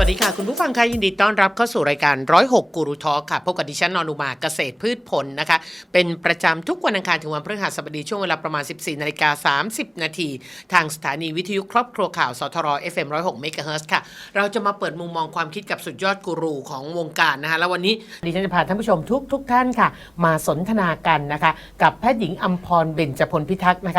วัสดีค่ะคุณผู้ฟังค่ะยินดีต้อนรับเข้าสู่รายการ106กูรูทอค่ะพบกับดิฉันนอนุมาเกษตรพืชผลนะคะ เป็นประจำทุกวันอังคารถึงวันพฤหัสบดีช่วงเวลาประมาณ 14นาฬิกา30 นาทีทางสถานีวิทยุครอบครัวข่าวสทร FM 106 MHz ค่ะ เราจะมาเปิดมุมมองความคิดกับสุดยอดกูรูของวงการนะคะ แล้ววันนี้ดิฉันจะพาท่านผู้ชมทุกทุกท่านค่ะ มาสนทนากันนะคะ กับแพทย์หญิงอัมพรเบญจพลพิทักษ์นะค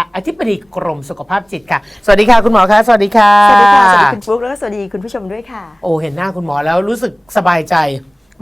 ะอธิบดีกรมสุขภาพจิตค่ะ สวัสดีค่ะคุณหมอคะสวัสดีค่ะสวัสดีค่ะสวัสดีคุณฟลุ๊กแล้วก็สวัสดีคุณผู้ชมด้วยค่ะโอ้เห็นหน้าคุณหมอแล้วรู้สึกสบายใจ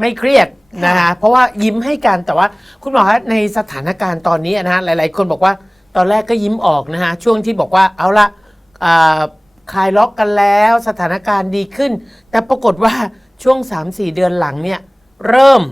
ไม่เครียดนะคะเพราะว่ายิ้มให้กันแต่ว่าคุณหมอคะในสถานการณ์ตอนนี้นะฮะหลาย ๆ คนบอกว่าตอนแรกก็ยิ้มออกนะฮะช่วงที่บอกว่าเอาละอ่าคลายล็อกกันแล้วสถานการณ์ดีขึ้น แต่ปรากฏว่าช่วง 3-4 เดือนหลังเนี่ยเริ่ม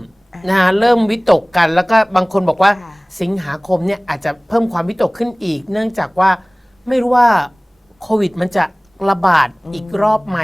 นะฮะเริ่มวิตกกัน แล้วก็บางคนบอกว่าค่ะสิงหาคมเนี่ยอาจจะเพิ่มความวิตกขึ้นอีก เนื่องจากว่าไม่รู้ว่าโควิดมันจะระบาดอีกรอบไหม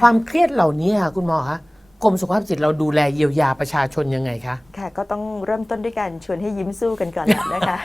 ความเครียดเหล่านี้ค่ะคุณหมอคะกรมสุขภาพจิตเราดูแลเยียวยาประชาชนยังไงคะ ค่ะก็ต้องเริ่มต้นด้วยการชวนให้ยิ้มสู้กันก่อนแหละนะคะ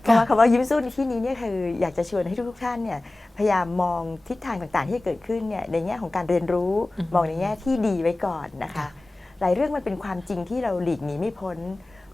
เพราะว่าคำว่ายิ้มสู้ในที่นี้เนี่ยคืออยากจะชวนให้ทุกๆท่านเนี่ยพยายามมองทิศทางต่างๆ ที่จะเกิดขึ้นเนี่ยในแง่ของการเรียนรู้มองในแง่ที่ดีไว้ก่อนนะคะค่ะหลายเรื่องมันเป็นความจริงที่เราหลีกหนีไม่พ้น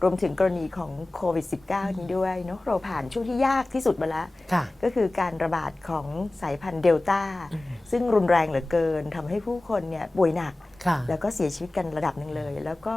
รวมถึงกรณีของโควิด -19 นี้ด้วยเนาะเราผ่านช่วงที่ยากที่สุดมาแล้วค่ะก็คือการระบาดของสายพันธุ์เดลต้า ซึ่งรุนแรงเหลือเกินทำให้ผู้คนเนี่ยป่วยหนักค่ะแล้วก็เสียชีวิตกันระดับหนึ่งเลย แล้วก็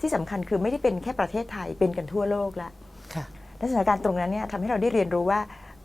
ที่สำคัญคือไม่ได้เป็นแค่ประเทศไทยเป็นกันทั่วโลกละค่ะและสถานการณ์ตรงนั้นเนี่ยทำให้เราได้เรียนรู้ว่า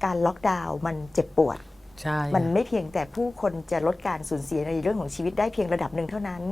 การล็อกดาวน์มันเจ็บปวดใช่มันไม่เพียงแต่ผู้คนจะลดการสูญเสียในเรื่องของชีวิตได้เพียงระดับหนึ่งเท่านั้น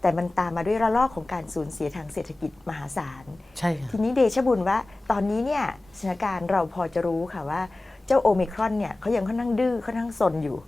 แต่มันตามมาด้วยระลอกของการสูญเสียทางเศรษฐกิจมหาศาล ใช่ค่ะทีนี้เดชะบุญว่า ตอนนี้เนี่ยสถานการณ์เราพอจะรู้ค่ะว่าเจ้าโอมิครอนเนี่ยเขายังค่อนข้างดื้อค่อนข้างซนอยู่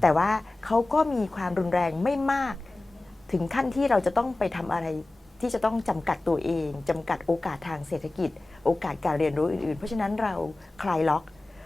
แต่ว่าเขาก็มีความรุนแรงไม่มาก ถึงขั้นที่เราจะต้องไปทำอะไรที่จะต้องจำกัดตัวเองจำกัดโอกาสทางเศรษฐกิจ โอกาสการเรียนรู้อื่นๆ เพราะฉะนั้นเราคลายล็อก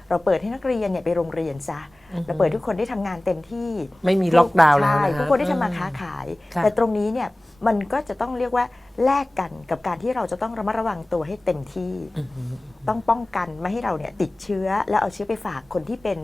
เราเปิดให้นักเรียนเนี่ยไปโรงเรียนซะ เราเปิดให้ทุกคนได้ทำงานเต็มที่ไม่มีล็อกดาวน์แล้วใช่นะทุกคนได้ทำมาค้าขายค่ะแต่ตรงนี้เนี่ยมันก็จะต้องเรียกว่าแลกกันกับการที่เราจะต้องระมัดระวังตัวให้เต็มที่อือหือต้องป้องกันไม่ให้เราเนี่ยติดเชื้อ แล้วเอาเชื้อไปฝากคนที่เป็น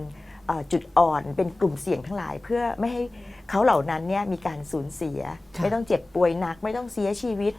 เอ่อจุดอ่อนเป็นกลุ่มเสี่ยงทั้งหลาย เพื่อไม่ให้เขาเหล่านั้นเนี่ยมีการสูญเสียค่ะไม่ต้องเจ็บป่วยหนัก ไม่ต้องเสียชีวิต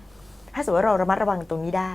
ถ้าสมมติว่าเราระมัดระวังตรงนี้ได้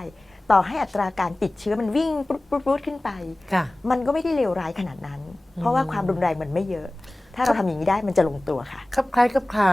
ต่อให้อัตราการติดเชื้อมันวิ่งปรุดปรุดปรุดขึ้นไป ค่ะ มันก็ไม่ได้เลวร้ายขนาดนั้น เพราะว่าความรุนแรงมันไม่เยอะ ถ้าเราทำอย่างนี้ได้มันจะลงตัวค่ะ ครับคล้ายครับคลา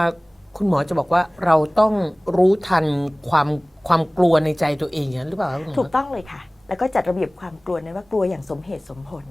คุณหมอจะบอกว่าเราต้องรู้ทันความความกลัวในใจตัวเองอย่างนั้นหรือเปล่าครับคุณหมอถูกต้องเลยค่ะ แล้วก็จัดระเบียบความกลัวนั้นว่ากลัวอย่างสมเหตุสมผล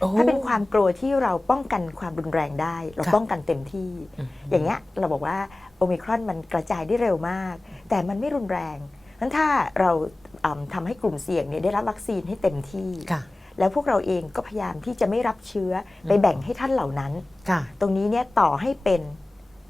โอ้ ถ้าเป็นความกลัวที่เราป้องกันความรุนแรงได้ เราค่ะป้องกันเต็มที่ อืม อย่างเงี้ยเราบอกว่าโอมิครอนมันกระจายได้เร็วมาก แต่มันไม่รุนแรงนั้นถ้าเราอืม ทำให้กลุ่มเสี่ยงเนี่ยได้รับวัคซีนให้เต็มที่ค่ะแล้วพวกเราเองก็พยายามที่จะไม่รับเชื้อไปแบ่งให้ท่านเหล่านั้นค่ะตรงนี้เนี่ยต่อให้เป็น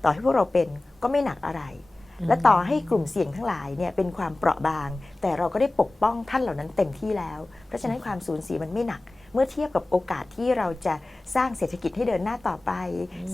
ต่อให้พวกเราเป็นก็ไม่หนักอะไร และต่อให้กลุ่มเสี่ยงทั้งหลายเนี่ยเป็นความเปราะบาง แต่เราก็ได้ปกป้องท่านเหล่านั้นเต็มที่แล้ว เพราะฉะนั้นความสูญเสียมันไม่หนัก เมื่อเทียบกับโอกาสที่เราจะสร้างเศรษฐกิจให้เดินหน้าต่อไป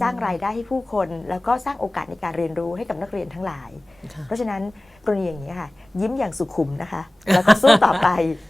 สร้างรายได้ให้ผู้คน แล้วก็สร้างโอกาสในการเรียนรู้ให้กับนักเรียนทั้งหลายค่ะเพราะฉะนั้น กรณีอย่างนี้ยค่ะ ยิ้มอย่างสุขุมนะคะ แล้วก็สู้ต่อไป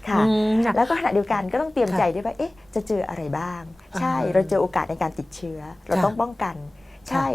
ค่ะอืมค่ะแล้วก็ขณะเดียวกันก็ต้องเตรียมค่ะใจด้วยว่าเอ๊ะจะเจออะไรบ้าง ใช่อ่าเราเจอโอกาสในการติดเชื้อ เราค่ะต้องป้องกัน ใช่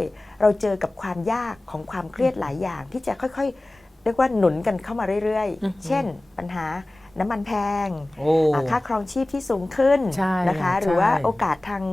เราเจอกับความยากของความเครียดหลายอย่างที่จะค่อยๆ เรียกว่าหนุนกันเข้ามาเรื่อยอือหือๆเช่น ปัญหาน้ำมันแพงโอ้อ่าค่าครองชีพที่สูงขึ้นใช่นะคะค่ะหรือว่าใช่โอกาสทาง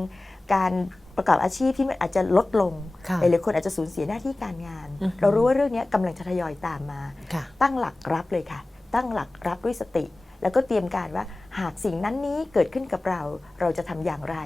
การ ประกอบอาชีพที่มันอาจจะลดลงค่ะหลายๆคนอาจจะสูญเสียหน้าที่การงานอือหือเรารู้ว่าเรื่องนี้กำลังจะทยอยตามมาค่ะตั้งหลักรับเลยค่ะ ตั้งหลักรับด้วยสติ แล้วก็เตรียมการว่าหากสิ่งนั้นนี้เกิดขึ้นกับเรา เราจะทำอย่างไร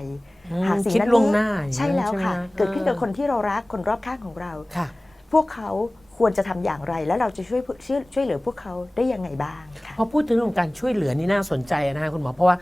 อืมหากสิ่งคิดนั้นล่วงนี้หน้าอย่างนั้นใช่แล้วค่ะใช่ไหมเกิดขึ้นกับอ่าคนที่เรารักคนรอบข้างของเราค่ะพวกเขาควรจะทำอย่างไร แล้วเราจะช่วยช่วยช่วยเหลือพวกเขาได้ยังไงบ้างค่ะพอพูดถึงเรื่องของการช่วยเหลือนี่น่าสนใจนะคะคุณหมอเพราะว่า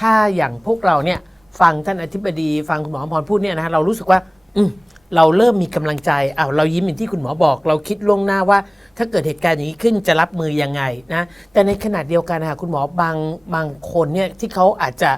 ถ้าอย่างพวกเราเนี่ย ฟังท่านอธิบดีฟังคุณหมออมพรพูดเนี่ยนะคะเรารู้สึกว่า อืมเราเริ่มมีกำลังใจอ้าวเรายิ้มอย่างที่คุณหมอบอก เราคิดล่วงหน้าว่า ถ้าเกิดเหตุการณ์อย่างนี้ขึ้นจะรับมือยังไงนะแต่ในขณะเดียวกันนะคะคุณหมอบางบางคนเนี่ยที่เขาอาจจะ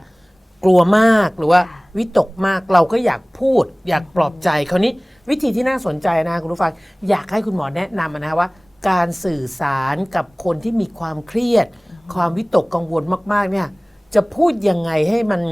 กลัวมากหรือว่าค่ะวิตกมากเราก็อยากพูด อยากปลอบใจคราวนี้วิธีที่น่าสนใจนะคะคุณผู้ฟังอยากให้คุณหมอแนะนำนะคะว่า การสื่อสารกับคนที่มีความเครียด ความวิตกกังวลมากๆเนี่ยจะพูดยังไงให้มัน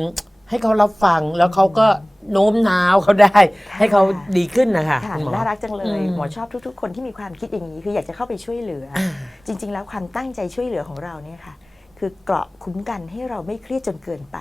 ให้เขารับฟังแล้วเขาก็โน้มน้าวเขาได้ ให้เขาดีขึ้นนะคะค่ะคุณหมอ น่ารักจังเลย อืมหมอชอบทุก ๆ คนที่มีความคิดอย่างนี้ คืออยากจะเข้าไปช่วยเหลือออ่าจริง ๆ แล้วความตั้งใจช่วยเหลือของเราเนี่ยค่ะ คือเกราะคุ้มกันให้เราไม่เครียดจนเกินไป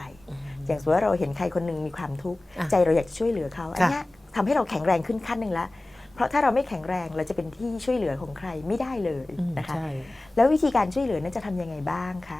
อย่างสมมติว่าเราเห็นใครคนหนึ่งมีความทุกข์อะใจเราอยากจะช่วยเหลือเขาอันค่ะเนี้ยทำให้เราแข็งแรงขึ้นขั้นหนึ่งละเพราะถ้าเราไม่แข็งแรงเราจะเป็นที่ช่วยเหลือของใครไม่ได้เลยอืมนะคะใช่แล้ววิธีการช่วยเหลือนั้นจะทำยังไงบ้างคะ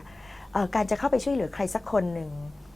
เอ่อการจะเข้าไปช่วยเหลือใครสักคนหนึ่ง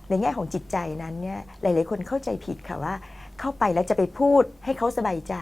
ในแง่ของจิตใจนั้นเนี่ยหลาย ๆ คนเข้าใจผิดค่ะว่า เข้าไปแล้วจะไปพูดให้เขาสบายใจ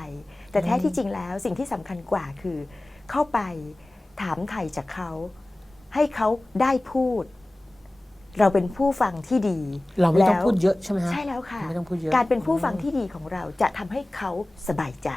แต่แท้ที่จริงแล้วสิ่งที่สำคัญกว่าคือ เข้าไปถามไถ่จากเขา ให้เขาได้พูด เราเป็นผู้ฟังที่ดี เราไม่ต้องแล้วพูดเยอะใช่ไหมฮะใช่แล้วค่ะไม่ต้องพูดเยอะการเป็นผู้ฟังที่ดีของเราจะทำให้เขาสบายใจ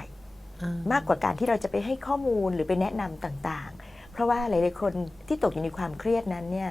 อ่มากกว่าการที่เราจะไปให้ข้อมูลหรือไปแนะนำต่าง ๆ เพราะว่าหลาย ๆ คนที่ตกอยู่ในความเครียดนั้นเนี่ย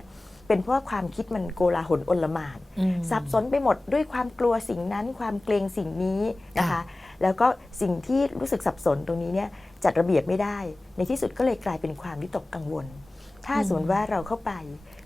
เป็นเพราะว่าความคิดมันโกลาหลโอลหมานอืมสับสนไปหมดด้วยความกลัวสิ่งนั้น ความเกรงสิ่งนี้นะคะค่ะแล้วก็สิ่งที่รู้สึกสับสนตรงนี้เนี่ยจัดระเบียบไม่ได้ ในที่สุดก็เลยกลายเป็นความวิตกกังวล ถ้าสมมติว่าเราเข้าไป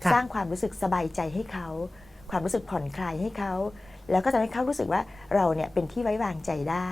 ค่ะสร้างความรู้สึกสบายใจให้เขา ความรู้สึกผ่อนคลายให้เขาแล้วก็ทำให้เขารู้สึกว่าเราเนี่ยเป็นที่ไว้วางใจได้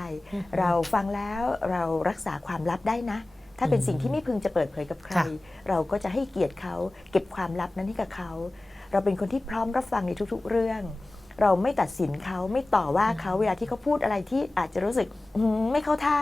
เราฟังแล้วเรารักษาความลับได้นะ ถ้าเป็นสิ่งที่ไม่พึงจะเปิดเผยกับใครค่ะเราก็จะให้เกียรติเขา เก็บความลับนั้นให้กับเขา เราเป็นคนที่พร้อมรับฟังในทุก ๆ เรื่อง เราไม่ตัดสินเขาไม่ต่อว่าเขาเวลาที่เขาพูดอะไรที่อาจจะรู้สึกอืมไม่เข้าท่า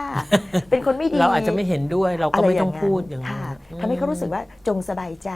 เป็นคนไม่ดีเราอาจจะไม่เห็นด้วยเราก็ไม่ต้องพูดอย่างค่ะนั้นทำให้เขารู้สึกว่าจงสบายใจ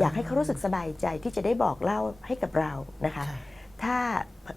อยากให้เขารู้สึกสบายใจที่จะได้บอกเล่าให้กับเรานะคะค่ะถ้า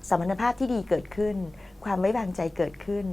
สมรรถภาพที่ดีเกิดขึ้น ความไว้วางใจเกิดขึ้น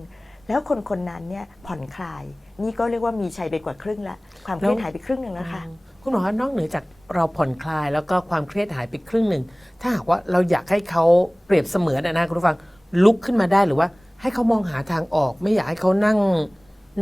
แล้วคนคนนั้นเนี่ยผ่อนคลาย นี่ก็เรียกว่ามีชัยไปกว่าครึ่งละความเครียดหายไปครึ่งหนึ่งแล้วค่ะ คุณหมอนอกเหนือจากเราผ่อนคลายแล้วก็ความเครียดหายไปครึ่งหนึ่ง ถ้าหากว่าเราอยากให้เขาเปรียบเสมือนนะนะคุณผู้ฟังลุกขึ้นมาได้หรือว่า ให้เขามองหาทางออก ไม่อยากให้เขานั่ง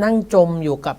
นั่งจมอยู่กับ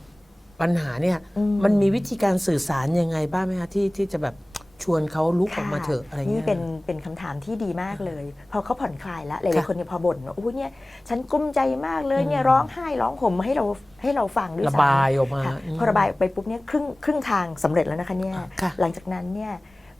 ปัญหาเนี่ยอืมมันมีวิธีการสื่อสารยังไงบ้างไหมคะที่ที่จะแบบ ชวนเขาลุกออกมาเถอะอะไรเงี้ยนี่เป็นเป็นคำถามที่ดีมากเลย พอเขาผ่อนคลายแล้วหลายค่ะๆคนเนี่ยพอบ่นว่าโอ้เนี่ยฉันกลุ้มใจมากเลยเนี่ยร้องไห้ร้องห่มให้เราให้เราฟังด้วยระซ้ำบายออกมาค่ะมพอระบายออกไปปุ๊บเนี่ยครึ่งครึ่งทางสำเร็จแล้วนะคะเนี่ยค่ะหลังจากนั้นเนี่ย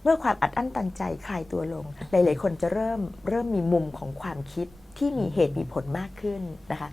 เมื่อความอัดอั้นตันใจคลายตัวลง หลาย ๆ คนจะเริ่มเริ่มมีมุมของความคิดที่มีเหตุมีผลมากขึ้นนะคะ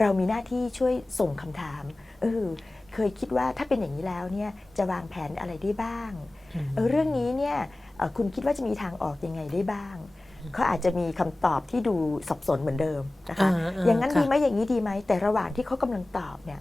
เรามีหน้าที่ช่วยส่งคำถามเออเคยคิดว่าถ้าเป็นอย่างนี้แล้วเนี่ยจะวางแผนอะไรได้บ้าง เออเรื่องนี้เนี่ยเอ่อคุณคิดว่าจะมีทางออกยังไงได้บ้างเขาอาจจะมีคำตอบที่ดูสับสนเหมือนเดิมนะคะอ่าอ่าอย่างนั้นค่ะดีไหมอย่างนี้ดีไหม แต่ระหว่างที่เขากำลังตอบเนี่ย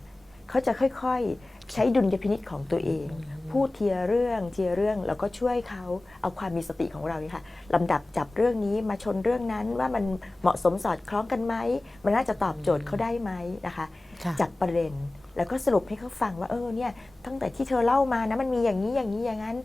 เขาจะค่อยๆ ใช้ดุลยพินิษของตัวเอง พูดทีละเรื่องทีละเรื่องแล้วก็ช่วยเขาเอาความมีสติของเราเนี่ยค่ะลำดับจับเรื่องนี้มาชนเรื่องนั้นว่ามันเหมาะสมสอดคล้องกันไหม มันน่าจะตอบโจทย์เขาได้ไหมนะคะค่ะจับประเด็นแล้วก็สรุปให้เขาฟังว่าเออเนี่ยตั้งแต่ที่เธอเล่ามานะมันมีอย่างนี้อย่างนี้อย่างนั้น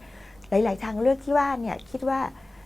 หลาย ๆ ทางเลือกที่ว่าเนี่ยคิดว่า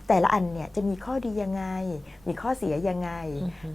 แต่ละอันเนี่ยจะมีข้อดียังไง มีข้อเสียยังไง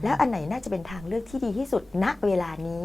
แล้วอันไหนน่าจะเป็นทางเลือกที่ดีที่สุดณเวลานี้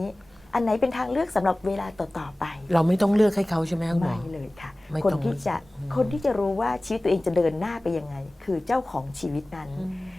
อันไหนเป็นทางเลือกสำหรับเวลาต่อๆไป เราไม่ต้องเลือกให้เขาใช่ไหมคุณหมไม่อเลยค่ะไม่คนต้องที่จะคนที่จะรู้ว่าชีวิตตัวเองจะเดินหน้าไปยังไง คือเจ้าของชีวิตนั้น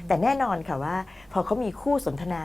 แต่แน่นอนค่ะว่า พอเขามีคู่สนทนา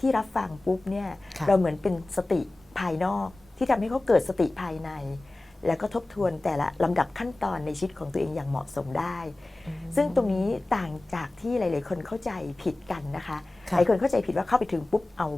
ที่รับฟังปุ๊บเนี่ยค่ะเราเหมือนเป็นสติภายนอกที่ทำให้เขาเกิดสติภายใน แล้วก็ทบทวนแต่ละลำดับขั้นตอนในชีวิตของตัวเองอย่างเหมาะสมได้ ซึ่งตรงนี้ต่างจากที่หลาย ๆ คนเข้าใจผิดกันนะคะค่ะหลายคนเข้าใจผิดว่าเข้าไปถึงปุ๊บเอา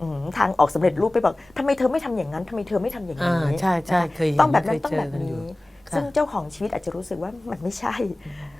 อืมทางออกสำเร็จรูปไปบอกทำไมเธอไม่ทำอย่างนั้นทำไมเธอไม่ทำอย่างอ่านี้ใช่ใช่นะคะเคยเห็นต้องแบบนั้นเคยต้องเจอแบบกันอยู่นี้ค่ะซึ่งเจ้าของชีวิตอาจจะรู้สึกว่ามันไม่ใช่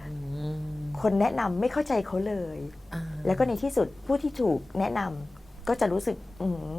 อืมคนแนะนำไม่เข้าใจเขาเลยอ่าแล้วก็ในที่สุดผู้ที่ถูกแนะนำก็จะรู้สึกอืม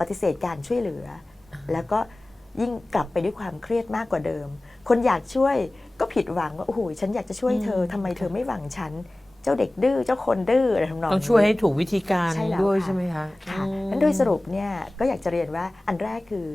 ปฏิเสธการช่วยเหลือ แล้วก็ ยิ่งกลับไปด้วยความเครียดมากกว่าเดิม คนอยากช่วยก็ผิดหวังว่าโอ้โหฉันอยากจะช่วยเธออืมทำไมเธอไม่หวังฉัน เจ้าเด็กดื้อเจ้าคนดื้ออะไรทำนองต้องช่วยนี้ให้ถูกวิธีการใช่แล้วด้วยค่ะใช่ไหมคะค่ะอืมนั้นโดยสรุปเนี่ยก็อยากจะเรียนว่าอันแรกคือ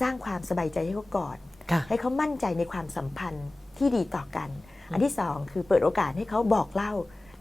สร้างความสบายใจให้เขาก่อนค่ะให้เขามั่นใจในความสัมพันธ์ที่ดีต่อกัน อันที่สองคือเปิดโอกาสให้เขาบอกเล่า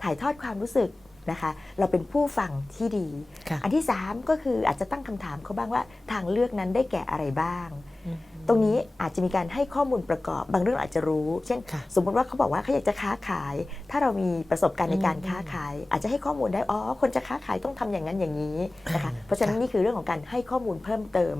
ถ่ายทอดความรู้สึก นะคะ เราเป็นผู้ฟังที่ดีค่ะอันที่สามก็คืออาจจะตั้งคำถามเขาบ้างว่าทางเลือกนั้นได้แก่อะไรบ้างอืมตรงนี้อาจจะมีการให้ข้อมูลประกอบ บางเรื่องอาจจะรู้ เช่นค่ะสมมติว่าเขาบอกว่าเขาอยากจะค้าขาย ถ้าเรามีประสบการณ์ในการอืมค้าขาย อาจจะให้ข้อมูลได้อ๋อคนจะค้าขายต้องทำอย่างนั้นอย่างนี้นะคะอ่าเพราะฉะนั้นค่ะนี่คือเรื่องของการให้ข้อมูลเพิ่มเติม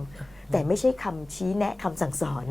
แต่ไม่ใช่คำชี้แนะคำสั่งสอน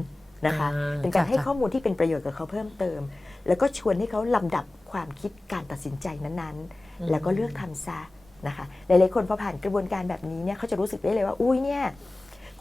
นะคะอ่าเป็นการค่ะให้ค่ะข้อมูลที่เป็นประโยชน์กับเขาเพิ่มเติม แล้วก็ชวนให้เขาลำดับความคิดการตัดสินใจนั้นอืมๆ แล้วก็เลือกทำซะนะคะหลายๆคนพอผ่านกระบวนการแบบนี้เนี่ยเขาจะรู้สึกได้เลยว่าอุ้ยเนี่ย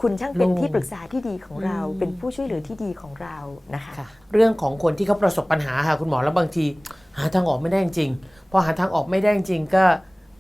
คุณช่างเป็นที่ปรึกษาที่ดีของเราอืมเป็นผู้ช่วยเหลือที่ดีของเรานะคะค่ะเรื่องของคนที่เขาประสบปัญหาค่ะคุณหมอแล้วบางที หาทางออกไม่ได้จริงพอหาทางออกไม่ได้จริงก็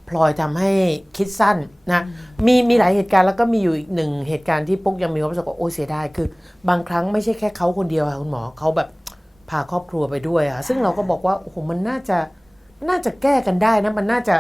พลอยทำให้คิดสั้นนะมีมีหลายเหตุการณ์แล้วก็มีอยู่อีกหนึ่งเหตุการณ์ที่ปุ๊กยังมีความรู้สึกว่าโอ้เสียดายคือ บางครั้งไม่ใช่แค่เขาคนเดียวค่ะคุณหมอเขาแบบพาครอบครัวไปด้วยค่ะซึ่งเราก็บอกว่าโอ้โหมันน่าจะ น่าจะแก้กันได้นะ มันน่าจะ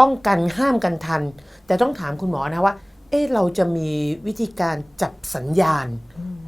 ป้องกันห้ามกันทัน แต่ต้องถามคุณหมอนะว่า เอ๊ะเราจะมีวิธีการจับสัญญาณ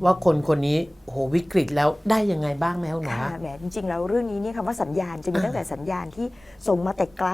ว่าคนคนนี้โอ้โหวิกฤตแล้วได้ยังไงบ้างไหมคุณหมอค่ะแหมจริงๆแล้วเรื่องนี้เนี่ยคำว่าสัญญาณจะมีตั้งแต่สัญญาณที่ส่งมาแต่ไกล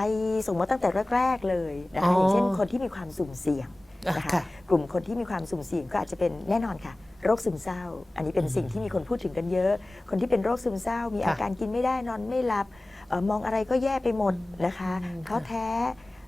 ส่งมาตั้งแต่แรก ๆ เลยนะอ๋คะอออย่างเช่นคนที่มีความสุ่มเสี่ยงอะนะคะค่ะกลุ่มคนที่มีความสุ่มเสี่ยงก็อาจจะเป็นแน่นอนค่ะโรคซึมเศร้า อันนี้เป็นสิ่งที่มีคนพูดถึงกันเยอะ คนที่เป็นโรคซึมเศร้า มีค่ะอาการกินไม่ได้นอนไม่หลับเอ่อ มองอะไรก็แย่ไปหมดนะคะอืมท้อแท้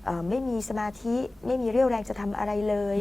เอ่อไม่มีสมาธิไม่มีเรี่ยวแรงจะทำอะไรเลย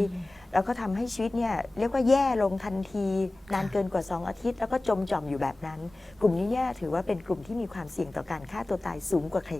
แล้วก็ทำให้ชีวิตเนี่ยเรียกว่าแย่ลงทันทีนานเกินกว่า 2 อาทิตย์ แล้วก็จมจ่อมอยู่แบบนั้น กลุ่มนี้เนี่ยถือว่าเป็นกลุ่มที่มีความเสี่ยงต่อการฆ่าตัวตายสูงกว่าใคร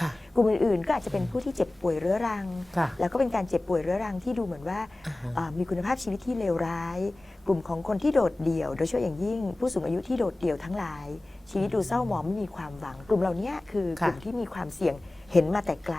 ค่ะๆกลุ่มอื่นๆ ก็อาจจะเป็นผู้ที่เจ็บป่วยเรื้อรังค่ะแล้วก็เป็นการเจ็บป่วยเรื้อรังที่ดูเหมือนว่าอ่าฮะอ่ามีคุณภาพชีวิตที่เลวร้าย กลุ่มของคนที่โดดเดี่ยว โดยเฉพาะอย่างยิ่งผู้สูงอายุที่โดดเดี่ยวทั้งหลาย ชีวิตดูเศร้าหมองไม่มีความหวัง กลุ่มเหล่านี้คือกลุ่มที่มีความเสี่ยงเห็นมาแต่ไกล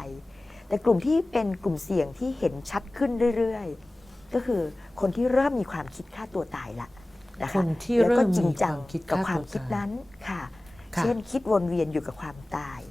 แต่กลุ่มที่เป็นกลุ่มเสี่ยงที่เห็นชัดขึ้นเรื่อยๆ ก็คือคนที่เริ่มมีความคิดฆ่าตัวตายละนะคคะนที่แล้วเริ่ก็มจริงมีจังความคิดกับฆ่าความตัวคิดตายนั้นค่ะค่ะ เช่นคิดวนเวียนอยู่กับความตาย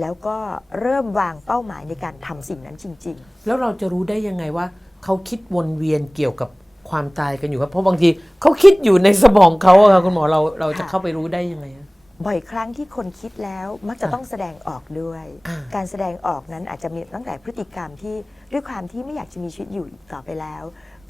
แล้วก็เริ่มวางเป้าหมายในการทำสิ่งนั้นจริง ๆ แล้วเราจะรู้ได้ยังไงว่า เขาคิดวนเวียนเกี่ยวกับความตายกันอยู่ครับเพราะบางทีเขาคิดอยู่ในสมองเขาอะค่ะคุณหมอเราเราจะค่ะเข้าไปรู้ได้ยังไงอะ บ่อยครั้งที่คนคิดแล้วมักจะค่ะต้องแสดงออกด้วย อ่า การแสดงออกนั้นอาจจะมีตั้งแต่พฤติกรรมที่ด้วยความที่ไม่อยากจะมีชีวิตอยู่อีกต่อไปแล้ว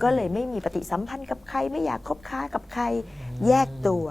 ก็เลยไม่มีปฏิสัมพันธ์กับใคร ไม่อยากคบค้ากับใคร แยกตัว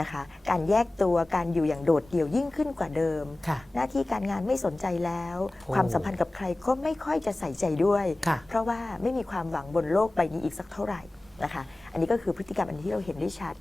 นะคะ การแยกตัวการอยู่อย่างโดดเดี่ยวยิ่งขึ้นกว่าเดิม ค่ะ หน้าที่การงานไม่สนใจแล้ว โอ้ ความสัมพันธ์กับใครก็ไม่ค่อยจะใส่ใจด้วย ค่ะ เพราะว่าไม่มีความหวังบนโลกใบนี้อีกสักเท่าไหร่นะคะ อันนี้ก็คือพฤติกรรมอันที่เราเห็นได้ชัด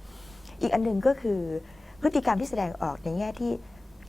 อีกอันหนึ่งก็คือ พฤติกรรมที่แสดงออกในแง่ที่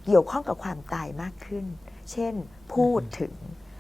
เกี่ยวข้องกับความตายมากขึ้น เช่น พูดถึง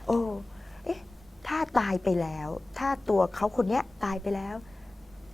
โอ้เอ๊ะถ้าตายไปแล้ว ถ้าตัวเขาคนเนี้ยตายไปแล้ว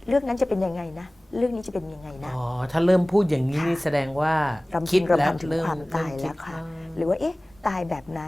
เรื่องนั้นจะเป็นยังไงนะ เรื่องนี้จะเป็นยังไงนะอ๋อถ้าเริ่มพูดอย่างนี้ค่ะนี่แสดงว่ารำพึคิดงรำแล้วพันถึงเริ่มความตายเริ่มแล้วดค่ะอ่าหรือว่าเอ๊ะ ตายแบบไหน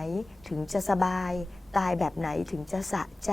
ถึงจะสบาย ตายแบบไหนถึงจะสะใจ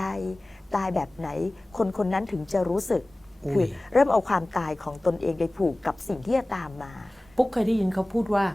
ตายแบบไหน คนคนนั้นถึงจะรู้สึก อุ้ยคือเริ่มเอาความตายของตนเองไปผูกกับสิ่งที่จะตามมา ปุ๊กเคยได้ยินเขาพูดว่า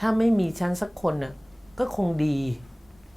ถ้าไม่มีฉันสักคนน่ะก็คงดี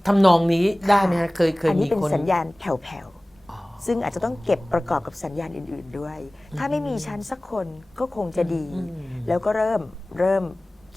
ทำนองนี้ได้ไหมฮะเคยเคยอันมีนี้เป็นคนสัญญาณแผ่วอ๋อๆซึ่งอาจจะต้องเก็บประกอบกับสัญญาณอื่น ๆด้วย ถ้าไม่มีชั้นสักคนก็คงจะดี อืมแล้วก็เริ่มเริ่ม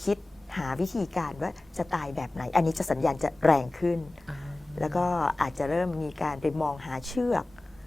คิดหาวิธีการว่าจะตายแบบไหน อันนี้จะสัญญาณจะแรงขึ้น อ่าแล้วก็อาจจะเริ่มมีการไปมองหาเชือก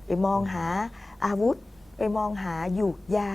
ไปมองหาอาวุธ ไปมองหาหยูกยา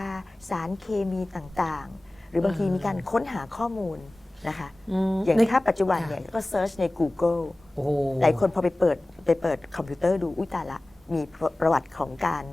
สารเคมีต่างๆ หรือบางทีมีการค้นหาข้อมูลนะคะมอย่างในถ้าปัจจุบันค่ะเนี่ยก็เซิร์ชใน Google โอ้โหหลายคนพอไปเปิดไปเปิดคอมพิวเตอร์ดูอุ้ยตายละ มีประวัติของการ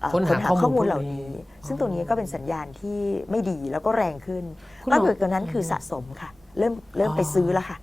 เอ่อค้นหาข้อมูลข้อมูลเหล่าพวกนี้นี้ ซึ่งตรงนี้ก็เป็นสัญญาณที่ไม่ดีแล้วก็แรงขึ้นคุณหมอมากกว่านั้นคือสะสมค่ะ เริ่มเริ่มอ๋อไปซื้อแล้วค่ะ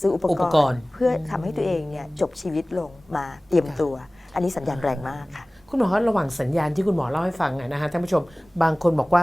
ซื้ออุปอุปกกรรณ์ณ์ เพื่อทำให้ตัวเองเนี่ยจบชีวิตลงมาเตรียมตัว อันนี้สัญญาณแรงมากค่ะ คุณหมอคะระหว่างสัญญาณที่คุณหมอเล่าให้ฟังอะนะฮะท่านผู้ชมบางคนบอกว่า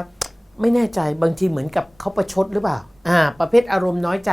ไม่แน่ใจบางทีเหมือนกับเขาประชดหรือเปล่า อ่า ประเภทอารมณ์น้อยใจ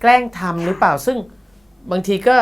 แกล้งทำหรือเปล่า ซึ่งบางทีก็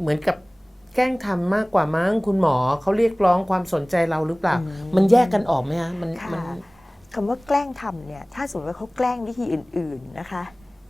เหมือนกับแกล้งทำมากกว่ามั้งคุณหมอเขาเรียกร้องความสนใจเราหรือเปล่าอืมมันแยกกันออกไหมฮะมันค่ะมันคำว่าแกล้งทำเนี่ยถ้าสมมติว่าเขาแกล้งวิธีอื่น ๆนะคะ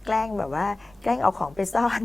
แกล้งแบบว่าแกล้งเอาของไปซ่อน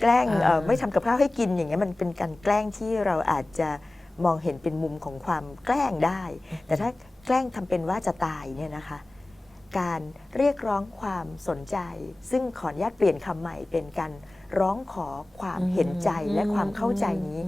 แกล้งเอ่ออ่าไม่ทำกับข้าวให้กินอย่างเงี้ยมันเป็นการแกล้งที่เราอาจจะ มองเห็นเป็นมุมของความแกล้งได้ แต่ถ้าแกล้งทำเป็นว่าจะตายเนี่ยนะคะ การเรียกร้องความสนใจ ซึ่งขออนุญาตเปลี่ยนคำใหม่เป็นการร้องขอความเห็นใจและความเข้าใจนี้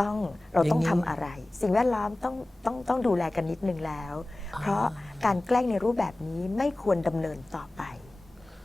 ต้องเราต้องอย่างทำนี้อะไร สิ่งแวดล้อมต้องต้องต้องดูแลกันนิดนึงแล้ว เพราะการแกล้งในรูปแบบนี้ไม่ควรดำเนินต่อไป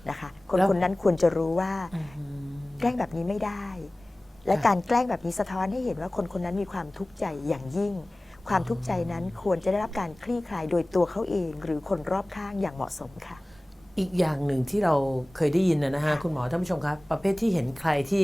นะคะ คนแล้วคนนั้นควรจะรู้ว่าอืมแกล้งแบบนี้ไม่ได้ และค่ะการแกล้งแบบนี้สะท้อนให้เห็นว่าคนคนนั้นมีความทุกข์ใจอย่างยิ่ง ความทุกข์ใจนั้นควรจะได้รับการคลี่คลายโดยตัวเขาเอง หรือคนรอบข้างอย่างเหมาะสมค่ะ อีกอย่างหนึ่งที่เราเคยได้ยินนะนะฮะคุณหมอท่านผู้ชมครับ ประเภทที่เห็นใครที่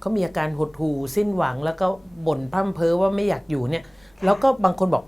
เขามีอาการหดหู่สิ้นหวัง แล้วก็บ่นพร่ำเพ้อว่าไม่อยากอยู่เนี่ย แล้วก็บางคนบอก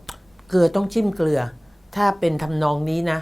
เกลือต้องจิ้มเกลือ ถ้าเป็นทำนองนี้นะ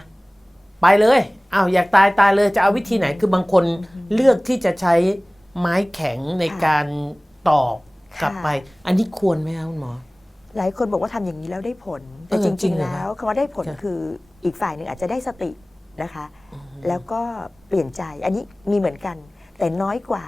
ไปเลยอ้าวอยากตายตายเลยจะเอาวิธีไหนคือบางคนเลือกที่จะใช้ไม้แข็งในค่ะการ ตอบกลับค่ะไป อันนี้ควรไหมครับคุณหมอ หลายคนบอกว่าทำอย่างนี้แล้วได้ผล แต่เออจจริริงงๆเหรอแล้วครับคำว่าได้ผลค่ะคืออีกฝ่ายหนึ่งอาจจะได้สตินะคะ แล้วก็เปลี่ยนใจอันนี้มีเหมือนกัน แต่น้อยกว่า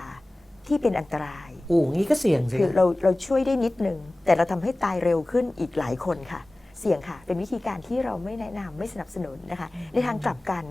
ที่เป็นอันตรายโอ้งี้ก็เสี่ยงสิคือเราเราช่วยได้นิดนึง แต่เราทำให้ตายเร็วขึ้นอีกหลายคนค่ะ เสี่ยงค่ะ เป็นวิธีการที่เราไม่แนะนำไม่สนับสนุนนะคะ ในทางกลับกัน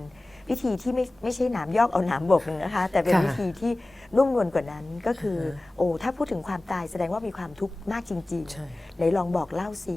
วิธีที่ไม่ไม่ใช่หนามยอกเอาหนามบกนะคะ แต่เป็นค่ะวิธีที่นุ่มนวลกว่านั้นก็คืออ่าฮะโอ้ถ้าพูดถึงความตายแสดงว่ามีความทุกข์มากจริงใช่ๆไหนลองบอกเล่าซิ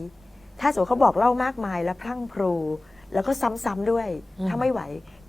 ถ้าสมมติเขาบอกเล่ามากมายแล้วพลั่งพรูแล้วก็ซ้ำๆด้วยอืมถ้าไม่ไหว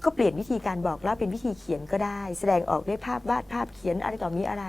ก็เปลี่ยนวิธีการบอกเล่าเป็นวิธีเขียนก็ได้ แสดงออกด้วยภาพวาดภาพเขียนอะไรต่อมีอะไร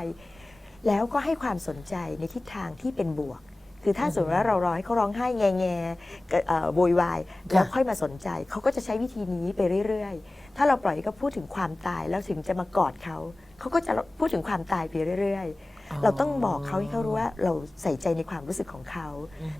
แล้วก็ให้ความสนใจในทิศทางที่เป็นบวก คือถ้าสมมติว่าเรารอให้เขาร้องไห้แงแงๆเอ่อโวยวายแล้วค่อยมาสนใจ เขาก็จะใช้วิธีนี้ไปเรื่อย ๆ ถ้าเราปล่อยให้เขาพูดถึงความตายแล้วถึงจะมากอดเขา เขาก็จะพูดถึงความตายไปเรื่อย ๆ เราต้องบอกเขาให้เขารู้ว่าเราใส่ใจในความรู้สึกของเขา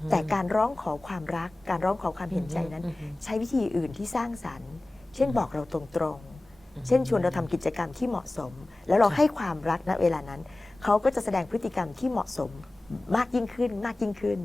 แต่การร้องขอความรัก การร้องขอความเห็นใจนั้นอืมอืมใช้วิธีอื่นที่สร้างสรรค์ เช่นบอกเราตรงๆ เช่นชวนเราทำกิจกรรมที่เหมาะสม แล้วเราให้ความรักณเวลานั้น เขาก็จะแสดงพฤติกรรมที่เหมาะสมมากยิ่งขึ้นมากยิ่งขึ้น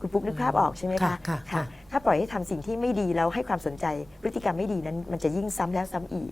คุณปุ๊กนึกภาพออกใช่ไหมค่ะคะค่ะค่ะ ถ้าปล่อยให้ทำสิ่งที่ไม่ดีแล้วให้ความสนใจพฤติกรรมไม่ดีนั้น มันจะยิ่งซ้ำแล้วซ้ำอีก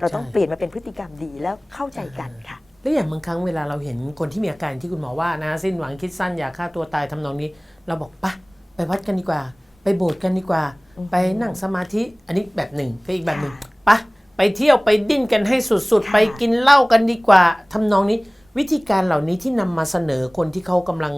เราต้องเปลี่ยนมาเป็นพฤติกรรมดีแล้วเข้าใจกันค่ะแล้วอย่างบางครั้งเวลาเราเห็นคนที่มีอาการที่คุณหมอว่านะสิ้นหวังคิดสั้นอยากฆ่าตัวตายทำนองนี้ เราบอกปะไปวัดกันดีกว่า ไปโบสถ์กันดีกว่าอือฮึไปนั่งสมาธิอันนี้แบบหนึ่งก็อีกแบบหนึ่งค่ะปะไปเที่ยวไปดิ้นกันให้สุดๆค่ะไปกินเหล้ากันดีกว่าทำนองนี้วิธีการเหล่านี้ที่นำมาเสนอคนที่เขากำลัง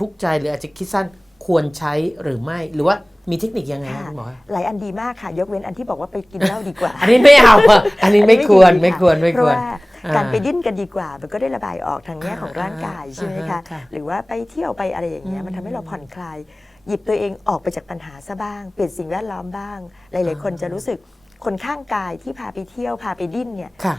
ทุกข์ใจหรืออาจจะคิดสั้นควรใช้หรือไม่หรือว่ามีเทคนิคยังไงครับค่ะคุณหมอหลายอันดีมากค่ะ ยกเว้นอันที่บอกว่าไปกินเหล้าดีกว่า อันนี้ไม่เอาอะอันนี้ไม่ควรดีไม่ควรไม่เพควราะรว่าอ่าการไปดิ้นกันดีกว่า มันก็ได้ระบายออกทางแง่ของอ่าร่างกายใช่ไหมอ่าคะค่ะหรือว่าไปเที่ยวไปอะไรอย่างเงี้ยอืมมันทำให้เราผ่อนคลาย หยิบตัวเองออกไปจากปัญหาซะบ้าง เปลี่ยนสิ่งแวดล้อมบ้าง หลาย ๆ คนจะรู้สึก คนข้างกายที่พาไปเที่ยวพาไปดิ้นเนี่ยค่ะ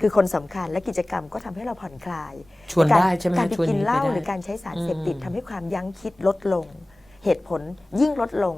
คือคนสำคัญและกิจกรรมก็ทำให้เราผ่อนคลายชวนการได้ใช่ไหมการไปชวนกินเหล้าไปได้หรือการใช้สารเสพติดอืมทำให้ความยั้งคิดลดลง เหตุผลยิ่งลดลง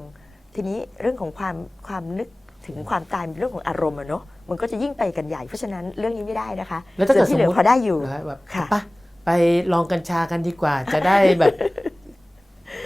ทีนี้เรื่องของความความนึกถึงความตายเป็นเรื่องของอารมณ์อะเนาะมันก็จะยิ่งไปกันใหญ่เพราะฉะนั้นเรื่องนี้ไม่ได้นะคะแล้วถ้าเกิดส่นที่เหลืสมอมุติ พอได้อยู่เหรอแบบค่ะปะไปลองกัญชากันดีกว่า จะได้แบบ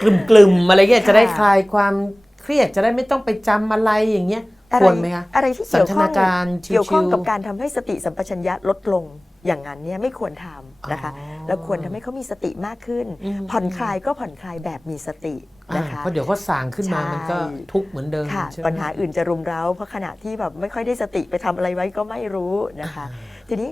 กลุ่มๆอะไรเงี้ยค่ะจะได้คลายความเครียดจะได้ไม่ต้องไปจำอะไรอย่างเงี้ยอะ ควรไหมคะอะไรที่เกี่ยวข้องสันทนาการชิวๆเกี่ยวข้องกับการทำให้สติสัมปชัญญะลดลงอย่างนั้นเนี่ยไม่ควรทำนะคะอ๋อเราควรทำให้เขามีสติมากขึ้นอืมผ่อนคลายก็ผ่อนคลายแบบมีสติอ่านะคะเพราะเดี๋ยวเขาสางขึ้นมาใช่มันก็ทุกข์เหมือนเดิมค่ะใช่ไหมปัญหาอื่นจะรุมเร้าเพราะขณะที่แบบไม่ค่อยได้สติไปทำอะไรไว้ก็ไม่รู้นะคะ ทีนี้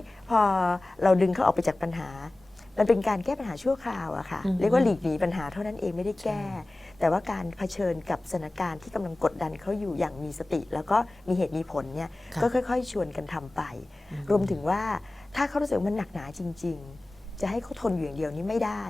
พอเราดึงเขาออกไปจากปัญหา มันเป็นการแก้ปัญหาชั่วคราวอะค่ะอืมเรียกว่าหลีกหนีปัญหาเท่านั้นเองไม่ได้แก้ แต่ว่าการเผชิญกับสถานการณ์ที่กำลังกดดันเขาอยู่อย่างมีสติ แล้วก็มีเหตุมีผลเนี่ยค่ะก็ค่อย ๆ ชวนกันทำไป รวมถึงว่าถ้าเขารู้สึกว่ามันหนักหนาจริง ๆ จะให้เขาทนอยู่อย่างเดียวนี้ไม่ได้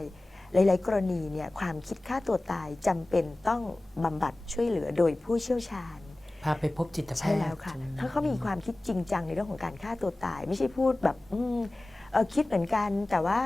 หลาย ๆ กรณีเนี่ยความคิดฆ่าตัวตายจำเป็นต้องบำบัดช่วยเหลือโดยผู้เชี่ยวชาญพาไปพบจิตแพทย์ใช่แล้วค่ะใช่ไหมถ้าเขามีความคิดจริงจังในเรื่องของการฆ่าตัวตาย ไม่ใช่พูดแบบอืมเออคิดเหมือนกันแต่ว่า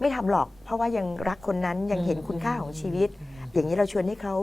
ไม่ทำหรอก เพราะว่ายังรักคนนั้นยังเห็นคุณค่าของชีวิต อย่างนี้เราชวนให้เขา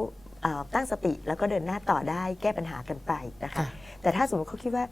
เอ่อตั้งสติแล้วก็เดินหน้าต่อได้แก้ปัญหากันไปนะคะค่ะแต่ถ้าสมมติเขาคิดว่า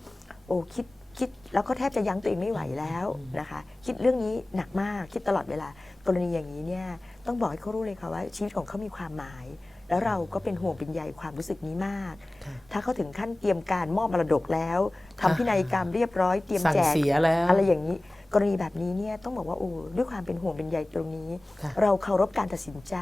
โอ้คิดคิดแล้วก็แทบจะยั้งตัวเองไม่ไหวแล้วนะคะ คิดเรื่องนี้หนักมากคิดตลอดเวลากรณีอย่างนี้เนี่ยต้องบอกให้เขารู้เลยค่ะว่าชีวิตของเขามีความหมาย แล้วเราก็เป็นห่วงเป็นใยความรู้สึกนี้มากค่ะถ้าเขาถึงขั้นเตรียมการมอบมรดกแล้วทำค่ะพินัยกรรมเรียบร้อยเตรียมสั่งแจกเสียแล้วอะไรอย่างนี้กรณีแบบนี้เนี่ยต้องบอกว่าโอ้ด้วยความเป็นห่วงเป็นใยตรงนี้ค่ะเราเคารพการตัดสินใจ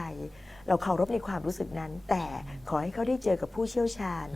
เราเคารพในความรู้สึกนั้น แต่ขอให้เขาได้เจอกับผู้เชี่ยวชาญ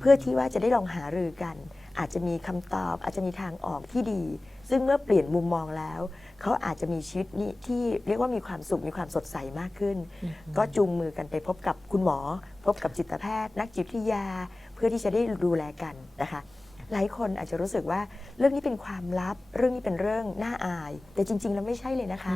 เพื่อที่ว่าจะได้ลองหารือกัน อาจจะมีคำตอบ อาจจะมีทางออกที่ดี ซึ่งเมื่อเปลี่ยนมุมมองแล้ว เขาอาจจะมีชีวิตนี้ที่เรียกว่ามีความสุขมีความสดใสมากขึ้น ก็จูงมือกันไปพบกับคุณหมอ พบกับจิตแพทย์ นักจิตวิทยา เพื่อที่จะได้ดูแลกันนะคะหลายคนอาจจะรู้สึกว่าเรื่องนี้เป็นความลับ เรื่องนี้เป็นเรื่องน่าอาย แต่จริง ๆ แล้วไม่ใช่เลยนะคะ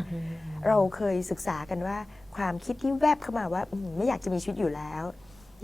เราเคยศึกษากันว่า ความคิดที่แวบเข้ามาว่าอืมไม่อยากจะมีชีวิตอยู่แล้ว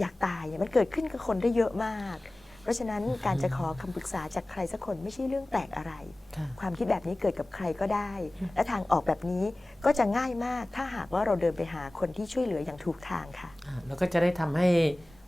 อยากตายเนี่ยมันเกิดขึ้นกับคนได้เยอะมาก เพราะฉะนั้นการจะขอคำปรึกษาจากใครสักคนไม่ใช่เรื่องแปลกอะไรค่ะความคิดแบบนี้เกิดกับใครก็ได้ และทางออกแบบนี้ก็จะง่ายมาก ถ้าหากว่าเราเดินไปหาคนที่ช่วยเหลืออย่างถูกทางค่ะอ่าแล้วก็จะได้ทำให้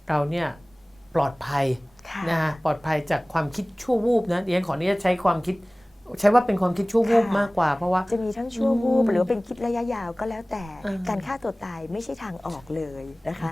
เราเนี่ยปลอดภัยค่ะนะฮะปลอดภัยจากความคิดชั่ววูบนะเดียนขออนุญาตใช้ความคิด ใช้ว่าเป็นความคิดชั่ววูบค่ะมากกว่า เพราะว่า จะมีทั้งชั่ววูบอืมหรือว่าเป็นคิดระยะยาวก็แล้วแต่อืมการฆ่าตัวตายไม่ใช่ทางออกเลยนะคะ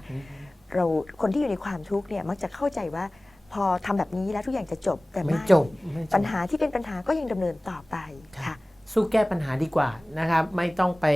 เราคนที่อยู่ในความทุกข์เนี่ยมักจะเข้าใจว่าพอทำแบบนี้แล้วทุกอย่างจะจบแต่ไม่ไม่จบไม่จบ ปัญหาที่เป็นปัญหาก็ยังดำเนินต่อไปค่ะค่ะสู้แก้ปัญหาดีกว่านะครับไม่ต้องไป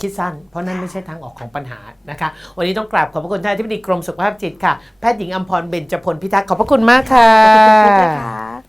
คิดสั้น เพราะนั่นค่ะไม่ใช่ทางออกของปัญหานะคะ วันนี้ต้องกราบขอบพระคุณท่านที่ปรึกรมสุขภาพจิตค่ะ แพทย์หญิงอมพรเบญจพลพิทักษ์ขอบพระคุณมากค่ะขอบคุณคุณพุทธนะคะ